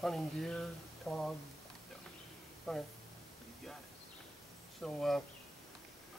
John Deere, Todd. All right, You got it. so, uh,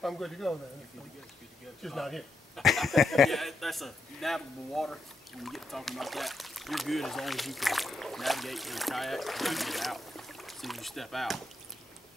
I'm good to go then, Good to go, good to go. just not here. yeah, that's a navigable water. When you get to talking about that, you're good as long as you can navigate in a kayak and get out. As soon as you step out,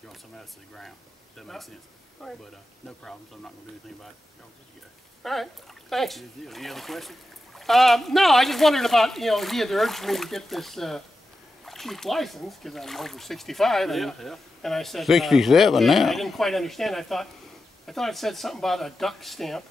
you're on somebody else's ground. That makes sense. But uh, no problems. I'm not going to do anything about it. Y'all good to go. All right, thanks. Any other questions? Um, no, I just wondered about, you know, he had urged me to get this, uh, cheap license, cause I'm over sixty-five, and, Yeah, yeah. and I said. uh, 67 yeah, now. I didn't quite understand, I thought, I thought it said something about a duck stamp,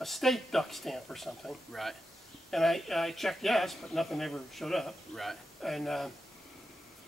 a state duck stamp or something, Right, and I, I checked yes, but nothing ever showed up, right. and, uh,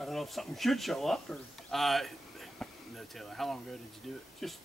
I don't know if something should show up, or Uh, no Taylor. How long ago did you do it? just,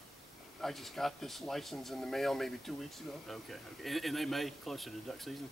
I just got this license in the mail maybe two weeks ago, Okay, okay. And, and they may closer to duck season.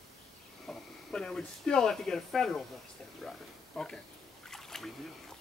but I would still have to get a federal duck stamp. Right. Okay.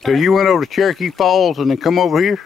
So you went over to Cherokee Falls and then come over here?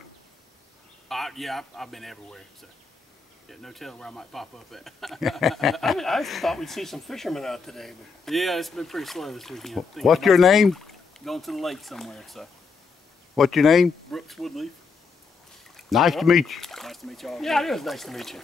Uh, yeah, I've, I've been everywhere, so yeah, no telling where I might pop up at. I, I thought we'd see some fishermen out today, but yeah, it's been pretty slow this weekend. What's your name? Going to the lake somewhere, so What's your name? Brooks Woodleaf. Nice to meet you. Nice to meet y'all. Yeah, it was nice to meet you.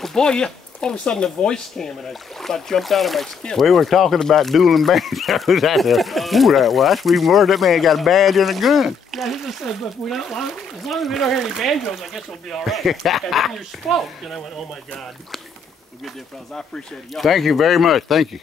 But boy, yeah, all of a sudden the voice came and I about jumped out of my skin. We were talking about dueling banjos. I said, ooh, that, was. that's even worse. That man got a badge and a gun. Yeah, he just said, look, we don't, long, as long as we don't hear any banjos, I guess we'll be all right. and then you spoke, and I went, oh my God. Well, good deal, fellas. I appreciate it. Y'all. Thank you very much. Thank you.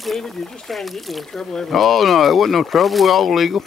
David, you're just trying to get me in trouble every Oh, no, it wasn't no trouble. We're all legal.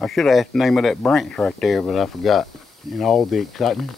I should have asked the name of that branch right there, but I forgot in all the excitement.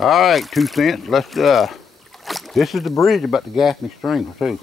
All right, two cents. Let's, uh, this is the bridge about the Gaffney Stream, too.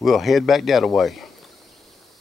We'll head back that way.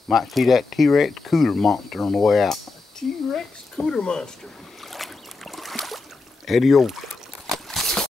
Might see that T-Rex cooter monster on the way out. T-Rex cooter monster. Evangelio